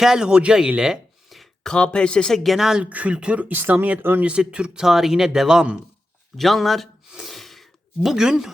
Kel Hoca ile KPSS Genel Kültür İslamiyet öncesi Türk tarihine devam. Canlar bugün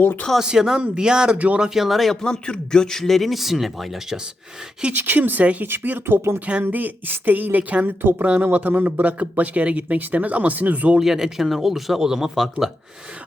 Orta Asya'dan diğer coğrafyalara yapılan Türk göçlerini sizinle paylaşacağız. Hiç kimse, hiçbir toplum kendi isteğiyle kendi toprağını, vatanını bırakıp başka yere gitmek istemez ama seni zorlayan etkenler olursa o zaman farklı.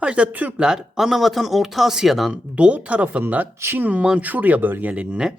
Ayrıca Türkler ana vatan Orta Asya'dan doğu tarafında Çin, Mançurya bölgelerine,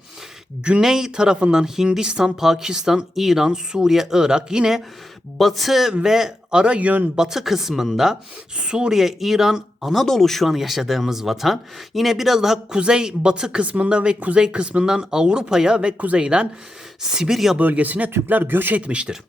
güney tarafından Hindistan, Pakistan, İran, Suriye, Irak, yine batı ve ara yön batı kısmında Suriye, İran, Anadolu şu an yaşadığımız vatan. Yine biraz daha kuzey batı kısmında ve kuzey kısmından Avrupa'ya ve kuzeyden Sibirya bölgesine Türkler göç etmiştir.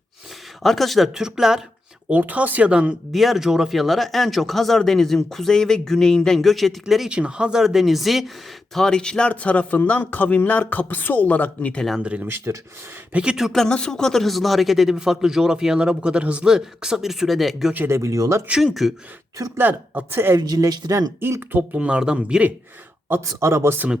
Arkadaşlar Türkler Orta Asya'dan diğer coğrafyalara en çok Hazar Denizi'nin kuzeyi ve güneyinden göç ettikleri için Hazar Denizi tarihçiler tarafından kavimler kapısı olarak nitelendirilmiştir. Peki Türkler nasıl bu kadar hızlı hareket edip farklı coğrafyalara bu kadar hızlı kısa bir sürede göç edebiliyorlar? Çünkü Türkler atı evcilleştiren ilk toplumlardan biri. At arabasını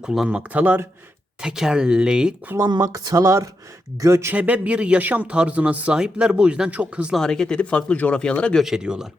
kullanmaktalar tekerleği kullanmaktalar. Göçebe bir yaşam tarzına sahipler. Bu yüzden çok hızlı hareket edip farklı coğrafyalara göç ediyorlar.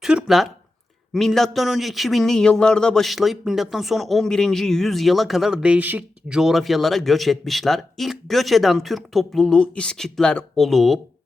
Türkler milattan önce 2000'li yıllarda başlayıp milattan sonra 11. yüzyıla kadar değişik coğrafyalara göç etmişler. İlk göç eden Türk topluluğu İskitler olup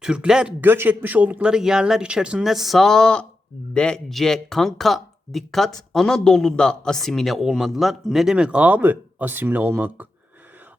Türkler göç etmiş oldukları yerler içerisinde sadece kanka dikkat Anadolu'da asimile olmadılar. Ne demek abi asimile olmak?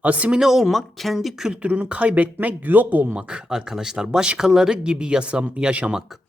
Asimile olmak kendi kültürünü kaybetmek, yok olmak arkadaşlar. Başkaları gibi yasam, yaşamak.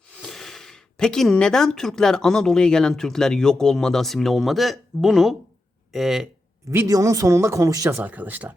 Peki neden Türkler Anadolu'ya gelen Türkler yok olmadı, asimile olmadı? Bunu e, videonun sonunda konuşacağız arkadaşlar.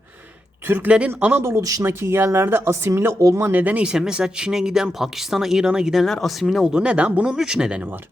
Türklerin Anadolu dışındaki yerlerde asimile olma nedeni ise mesela Çin'e giden, Pakistan'a, İran'a gidenler asimile oldu. Neden? Bunun üç nedeni var.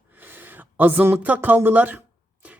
Azınlıkta kaldılar.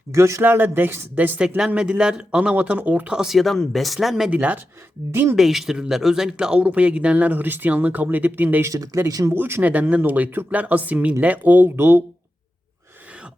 Göçlerle des- desteklenmediler. Ana vatan Orta Asya'dan beslenmediler. Din değiştirdiler. Özellikle Avrupa'ya gidenler Hristiyanlığı kabul edip din değiştirdikleri için bu üç nedenden dolayı Türkler asimile oldu.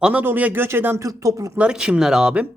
Anadolu'ya göç eden Türk toplulukları kimler abim?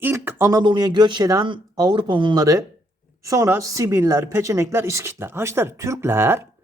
İlk Anadolu'ya göç eden Avrupa Hunları, sonra Sibirler, Peçenekler, İskitler. Haçlar Türkler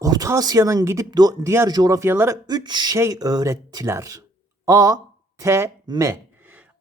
Orta Asya'dan gidip diğer coğrafyalara üç şey öğrettiler. A, T, M.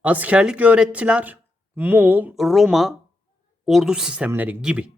Askerlik öğrettiler. Moğol, Roma, ordu sistemleri gibi.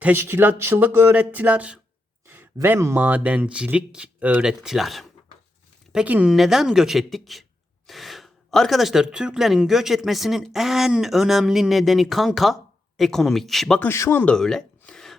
Teşkilatçılık öğrettiler. Ve madencilik öğrettiler. Peki neden göç ettik? Arkadaşlar Türklerin göç etmesinin en önemli nedeni kanka ekonomik. Bakın şu anda öyle.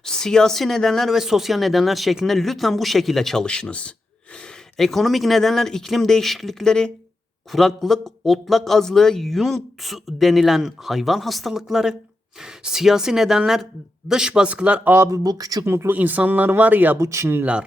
Siyasi nedenler ve sosyal nedenler şeklinde lütfen bu şekilde çalışınız. Ekonomik nedenler iklim değişiklikleri, kuraklık, otlak azlığı, yunt denilen hayvan hastalıkları. Siyasi nedenler dış baskılar abi bu küçük mutlu insanlar var ya bu Çinliler.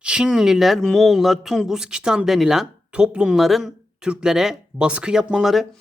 Çinliler, Moğollar, Tungus, Kitan denilen toplumların Türklere baskı yapmaları,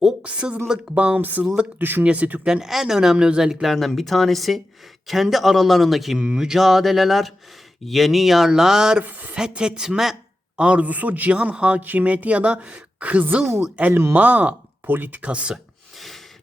oksızlık, bağımsızlık düşüncesi Türklerin en önemli özelliklerinden bir tanesi. Kendi aralarındaki mücadeleler, yeni yerler fethetme arzusu, cihan hakimiyeti ya da kızıl elma politikası.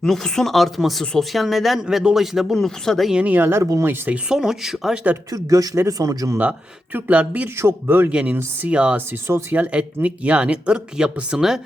Nüfusun artması sosyal neden ve dolayısıyla bu nüfusa da yeni yerler bulma isteği. Sonuç arkadaşlar Türk göçleri sonucunda Türkler birçok bölgenin siyasi, sosyal, etnik yani ırk yapısını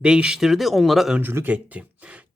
değiştirdi, onlara öncülük etti.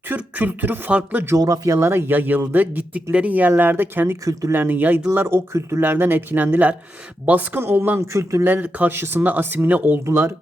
Türk kültürü farklı coğrafyalara yayıldı. Gittikleri yerlerde kendi kültürlerini yaydılar. O kültürlerden etkilendiler. Baskın olan kültürler karşısında asimile oldular.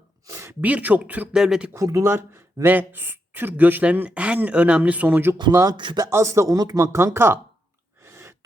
Birçok Türk devleti kurdular ve Türk göçlerinin en önemli sonucu kulağa küpe asla unutma kanka.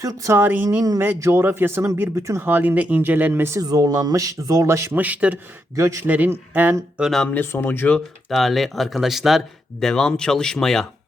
Türk tarihinin ve coğrafyasının bir bütün halinde incelenmesi zorlanmış, zorlaşmıştır. Göçlerin en önemli sonucu değerli arkadaşlar devam çalışmaya.